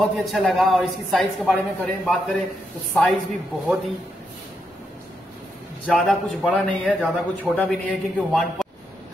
बहुत ही अच्छा लगा और इसकी साइज़ के बारे में करें, बात करें तो साइज़ भी बहुत ही ज़्यादा कुछ बड़ा नहीं है, ज़्यादा कुछ छोटा भी नहीं है, क्योंकि वन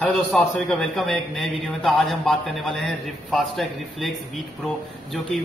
हेलो दोस्तों, आप सभी का वेलकम है एक नए वीडियो में। तो आज हम बात करने वाले हैं फास्टैग रिफ्लेक्स बीट प्रो जो कि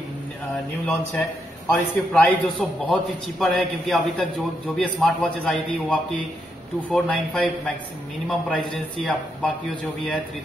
न्यू लॉन्च है। और इसकी प्राइस दोस्तों बहुत ही चीपर है, क्योंकि अभी तक जो जो भी स्मार्ट वॉचेस आई थी, वो आपकी two four nine five minimum price range थी। बाकी जो भी है three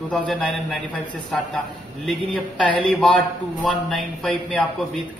thousand two thousand nine hundred ninety five से स्टार्ट था। लेकिन ये पहली बार टू वन नाइन फाइव में आपको BT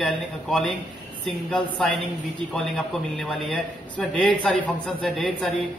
calling single signing BT calling आपको मिलने वाली है। इसमें ढेर सारी फ़ंक्शंस है, ढेर सारी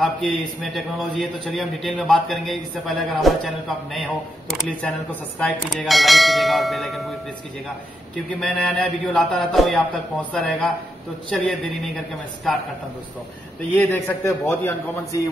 आपकी इसमें टेक्नोलॉजी है। तो चलिए हम डिटेल में बात करेंगे। इससे पहले अगर हमारे चैनल पर आप नए हो तो प्लीज़ चैनल को सब्सक्राइब कीजिएगा लाइक कीजिएगा और बेल आइकन को प्रेस कीजिएगा। क्योंकि मैं नया नया वीडियो लाता रहता हूँ, ये आप तक पहुँचता रहेगा। तो चलिए, देरी नहीं करके मैं स्टार्ट करता हूँ दोस्तों। तो ये देख सकते हैं, बहुत ही अनकॉमन सी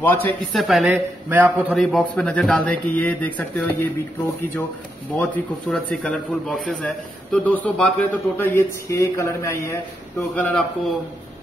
वॉच है इससे पहले मैं आपको थोड़ी बॉक्स पे नज़र डाल दें कि ये देख सकते हो, ये बीट प्रो की जो बहुत ही खूबसूरत सी कलरफुल बॉक्सेस है। तो दोस्तों, बात करें तो टोटल ये छह कलर में आई है। तो कलर आपको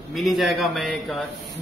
मिल ही जाएगा। मैं एक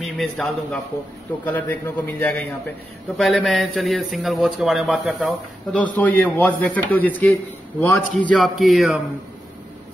इमेज डाल दूँगा आपको। तो कलर देखने को मिल जाएगा यहाँ पे। तो पहले मैं, चलिए सिंगल वॉच के बारे में बात करता हूँ। तो दोस्तों, ये वॉच देख सकते हो, जिसकी वॉच की जो आपकी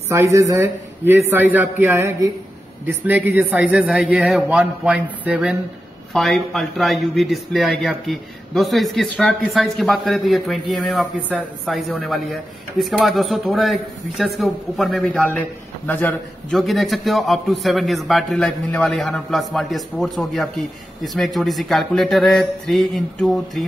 साइजेज है, ये साइज़ आपकी कि डिस्प्ले की जो साइजेज है, ये है 1.7 फाइव अल्ट्रा यूवी डिस्प्ले आएगी आपकी। दोस्तों, इसकी स्ट्रैप की साइज़ की बात करें तो ये 20 एम mm आपकी साइज़ होने वाली है। इसके बाद दोस्तों, थोड़ा एक फीचर्स के ऊपर में भी डाल ले नज़र, जो कि देख सकते हो up to seven days battery life मिलने वाली है। हंड्रेड प्लस मल्टी स्पोर्ट्स होगी आपकी। इसमें एक छोटी सी कैलकुलेटर है three into three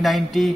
ninety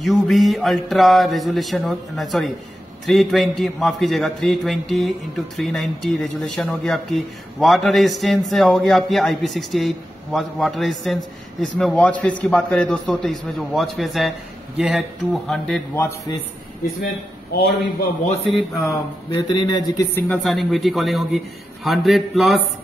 UV ultra resolution sorry 320 माफ़ कीजिएगा 320 ट्वेंटी इंटू थ्री रेजोल्यूशन होगी आपकी। वाटर रेजिस्टेंस होगी आपकी आईपी सिक्सटी वाटर रेजिस्टेंस इसमें वॉच फेस की बात करें दोस्तों तो इसमें जो वॉच फेस है, ये है 200 वॉच फेस इसमें और भी बहुत सी बेहतरीन है जिसकी सिंगल साइनिंग वेटी कॉलिंग होगी। 100 प्लस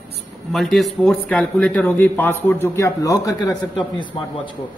मल्टी स्पोर्ट्स कैलकुलेटर होगी पासपोर्ट जो कि आप लॉक करके रख सकते हो अपनी स्मार्ट वॉच को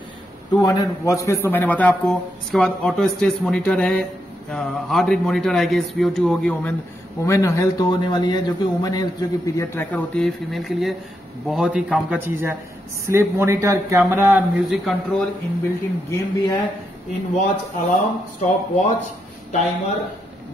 200 वॉच फेस तो मैंने बताया आपको। इसके बाद ऑटो स्टेस मोनिटर है हार्ट रेट मोनिटर आएगी एसपीओ टू होगी वुमेन वुमेन हेल्थ होने वाली है, जो कि वुमेन हेल्थ जो कि पीरियड ट्रैकर होती है फीमेल के लिए, बहुत ही काम का चीज़ है। Sleep monitor camera music control in built in game भी है। In watch alarm stop watch timer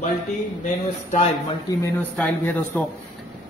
multi menu style multi menu style भी है दोस्तों।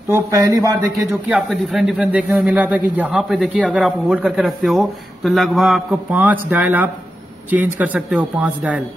तो पहली बार देखिए, जो कि आपको डिफरेंट डिफरेंट देखने में मिल रहा था कि यहाँ पे देखिए, अगर आप होल्ड करके रखते हो तो लगभग आपको पाँच डायल आप चेंज कर सकते हो, पाँच डायल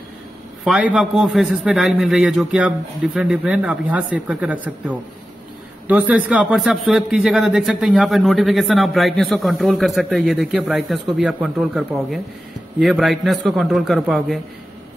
फाइव आपको फेसेस पे डायल मिल रही है, जो कि आप डिफरेंट डिफरेंट आप यहाँ सेव करके रख सकते हो। दोस्तों, इसका अपर से आप स्वेप कीजिएगा तो देख सकते हैं, यहाँ पे नोटिफिकेशन आप ब्राइटनेस को कंट्रोल कर सकते हैं। ये देखिए ब्राइटनेस को भी आप कंट्रोल कर पाओगे। ये ब्राइटनेस को कंट्रोल कर पाओगे।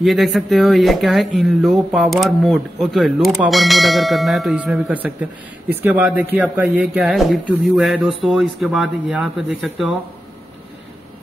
ये देख सकते हो, ये क्या है? In low power mode okay low power mode अगर करना है तो इसमें भी कर सकते हो। इसके बाद देखिए, आपका ये क्या है? लिव टू व्यू है दोस्तों। इसके बाद यहाँ पे देख सकते हो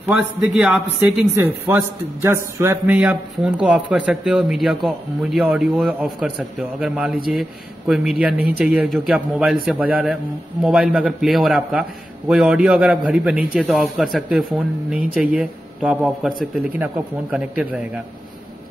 फ़र्स्ट, देखिए, आप सेटिंग से फ़र्स्ट, जस्ट स्वैप में ही आप फ़ोन को ऑफ़ कर सकते हो, मीडिया को, मीडिया ऑडियो ऑफ़ कर सकते हो। अगर मान लीजिए कोई मीडिया नहीं चाहिए, जो कि आप मोबाइल से बजा रहे, मोबाइल में अगर प्ले हो रहा है आपका, कोई ऑडियो अगर आप घड़ी पे नहीं चाहिए तो ऑफ़ कर सकते हो, फ़ोन नहीं चाहिए तो आप ऑफ़ कर सकते हो, लेकिन आपका फ़ोन कनेक्टेड रहेगा।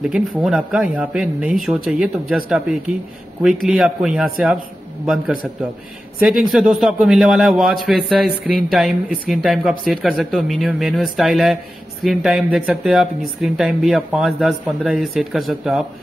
लेकिन फ़ोन आपका यहाँ पे नहीं शो चाहिए तो जस्ट आप एक ही क्विकली आपको यहाँ से आप बंद कर सकते हो आप। सेटिंग्स में दोस्तों आपको मिलने वाला है वॉच फेस है स्क्रीन टाइम स्क्रीन टाइम को आप सेट कर सकते हो। मीनू मेन्यू स्टाइल है स्क्रीन टाइम देख सकते हो आप स्क्रीन टाइम भी आप पाँच, दस, पंद्रह ये सेट कर सकते हो आप।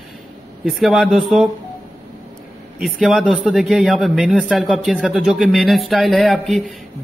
इसके बाद दोस्तों इसके बाद दोस्तों देखिए, यहाँ पे मेन्यू स्टाइल को आप चेंज करते हो, जो कि मेन्यू स्टाइल है आपकी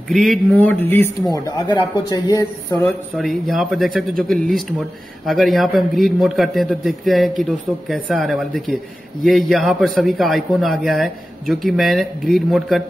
ग्रीड मोड लिस्ट मोड अगर आपको चाहिए सॉरी यहाँ पर देख सकते हो जो कि लिस्ट मोड अगर यहाँ पे हम ग्रीड मोड करते हैं तो देखते हैं कि दोस्तों कैसा आने वाला देखिए, ये यहाँ पर सभी का आइकोन आ गया है, जो कि मैंने ग्रीड मोड कर,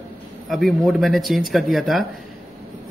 अभी मोड मैंने चेंज कर दिया था।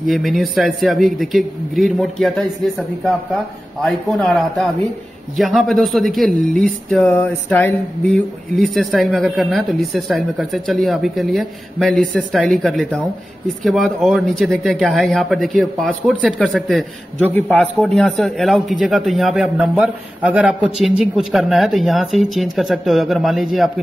ये मेन्यू स्टाइल से अभी देखिए ग्रीड मोड किया था, इसलिए सभी का आपका आइकोन आ रहा था अभी। यहाँ पे दोस्तों देखिए लिस्ट स्टाइल भी लिस्ट स्टाइल में अगर करना है तो लिस्ट स्टाइल में कर सकते चलिए अभी के लिए मैं लिस्ट स्टाइल ही कर लेता हूँ। इसके बाद और नीचे देखते हैं क्या है। यहाँ पर देखिए पासकोड सेट कर सकते हैं, जो कि पासकोड यहाँ से अलाउ कीजिएगा तो यहाँ पे आप नंबर अगर आपको चेंजिंग कुछ करना है तो यहाँ से ही चेंज कर सकते हो। अगर मान लीजिए आपकी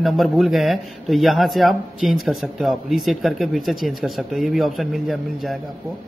नंबर भूल गए हैं तो यहाँ से आप चेंज कर सकते हो आप। रीसेट करके फिर से चेंज कर सकते हो। ये भी ऑप्शन मिल मिल जाएगा आपको।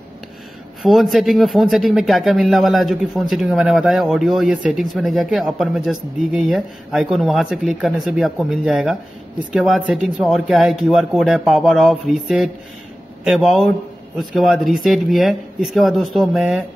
फ़ोन सेटिंग में, फ़ोन सेटिंग में क्या क्या मिलने वाला है, जो कि फ़ोन सेटिंग में मैंने बताया, ऑडियो ये सेटिंग्स में नहीं जाके अपर में जस्ट दी गई है। आइकॉन वहाँ से क्लिक करने से भी आपको मिल जाएगा। इसके बाद सेटिंग्स में और क्या है? क्यूआर कोड है पावर ऑफ़ रीसेट अबाउट उसके बाद रीसेट भी है। इसके बाद दोस्तों, मैं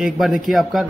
एक बार देखिए आपका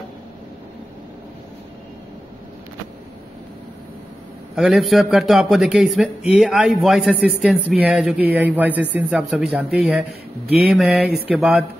अगर लेफ़्ट स्वेप करते हो, आपको देखिए इसमें ए आई वॉइस असिस्टेंस भी है, जो कि आई वॉइस असिस्टेंस आप सभी जानते ही है। गेम है, इसके बाद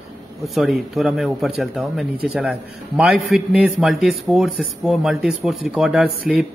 सॉरी थोड़ा मैं ऊपर चलता हूँ, मैं नीचे चला my fitness multi sports multi sports recorder sleep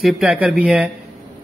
sleep tracker भी है,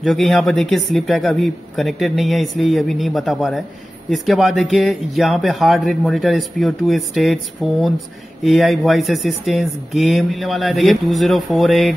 जो कि यहाँ पर देखिए स्लिप ट्रैकर अभी कनेक्टेड नहीं है, इसलिए ये अभी नहीं बता पा रहा है। इसके बाद देखिए यहाँ पे heart rate monitor SPO two status phone A I voice assistance game मिलने वाला है देखिए। Two zero four eight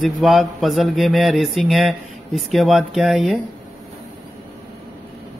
zigzag puzzle game है रेसिंग है। इसके बाद क्या है ये?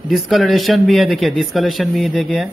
डिस्कलरेशन भी है देखिए डिस्कलेशन भी देखिए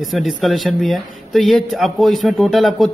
इसमें डिस्कलेशन भी है। तो ये आपको इसमें टोटल आपको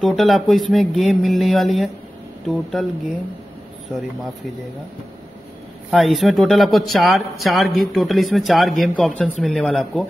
टोटल आपको इसमें गेम मिलने वाली है। टोटल गेम सॉरी माफ़ कीजिएगा। हाँ इसमें टोटल आपको चार चार टोटल इसमें चार गेम का ऑप्शन मिलने वाला आपको।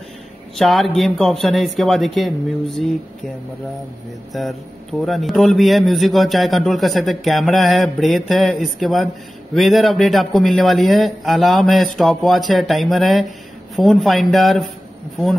चार गेम का ऑप्शन है, इसके बाद देखिए म्यूज़िक कैमरा वेदर थोड़ा कंट्रोल भी है म्यूज़िक और चाहे कंट्रोल कर सकते हैं कैमरा है ब्रेथ है, इसके बाद वेदर अपडेट आपको मिलने वाली है। अलार्म है स्टॉप वॉच है टाइमर है phone finder phone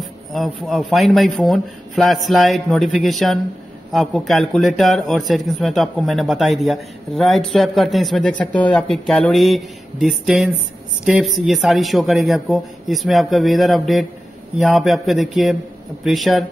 find my phone flash light notification आपको कैलकुलेटर और सेटिंग्स में तो आपको मैंने बता ही दिया। राइट स्वैप करते हैं, इसमें देख सकते हो आपकी कैलोरी डिस्टेंस स्टेप्स ये सारी शो करेगी आपको। इसमें आपका वेदर अपडेट यहाँ पे आपके देखिए प्रेशर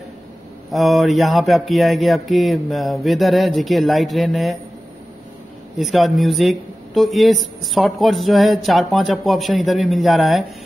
और यहाँ पे आपकी आएगी आपकी वेदर है, देखिए लाइट रेन है। इसके बाद म्यूज़िक तो ये शॉर्ट कॉर्ड्स जो है, चार पाँच आपको ऑप्शन इधर भी मिल जा रहा है।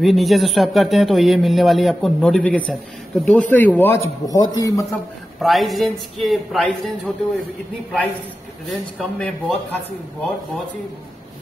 भी नीचे से स्वैप करते हैं तो ये मिलने वाली है आपको नोटिफिकेशन तो दोस्तों, ये वॉच बहुत ही मतलब प्राइस रेंज के प्राइस रेंज होते हुए, इतनी प्राइस रेंज कम में बहुत खासी, बहुत बहुत सी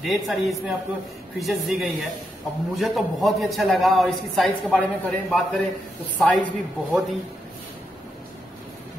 ढेर सारी इसमें आपको फीचर्स दी गई है। अब मुझे तो बहुत ही अच्छा लगा और इसकी साइज़ के बारे में करें, बात करें तो साइज़ भी बहुत ही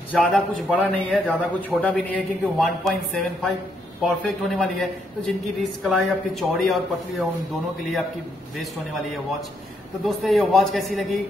ज़्यादा कुछ बड़ा नहीं है, ज़्यादा कुछ छोटा भी नहीं है, क्योंकि 1.75 परफेक्ट होने वाली है। तो जिनकी रिस्क कलाई आपकी चौड़ी और पतली है, उन दोनों के लिए आपकी बेस्ट होने वाली है वॉच तो दोस्तों, ये वॉच कैसी लगी?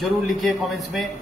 ज़रूर लिखिए कमेंट्स में।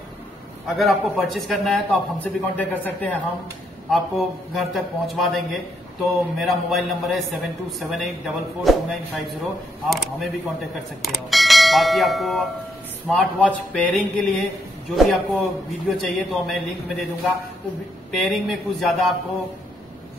अगर आपको परचेज करना है तो आप हमसे भी कॉन्टेक्ट कर सकते हैं। हम आपको घर तक पहुंचवा देंगे। तो मेरा मोबाइल नंबर है seven two seven eight double four two nine five zero आप हमें भी कांटेक्ट कर सकते हो। बाकी आपको स्मार्ट वॉच पेयरिंग के लिए जो भी आपको वीडियो चाहिए तो मैं लिंक में दे दूँगा। तो पेयरिंग में कुछ ज़्यादा आपको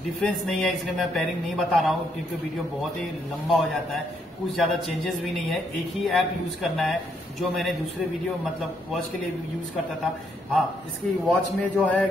डिफरेंस नहीं है, इसलिए मैं पेयरिंग नहीं बता रहा हूँ, क्योंकि वीडियो बहुत ही लंबा हो जाता है। कुछ ज़्यादा चेंजेस भी नहीं है। एक ही ऐप यूज़ करना है, जो मैंने दूसरे वीडियो मतलब वॉच के लिए यूज़ करता था। हाँ इसकी वॉच में जो है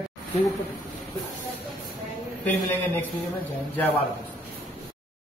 फिर मिलेंगे नेक्स्ट वीडियो में। जय भारत।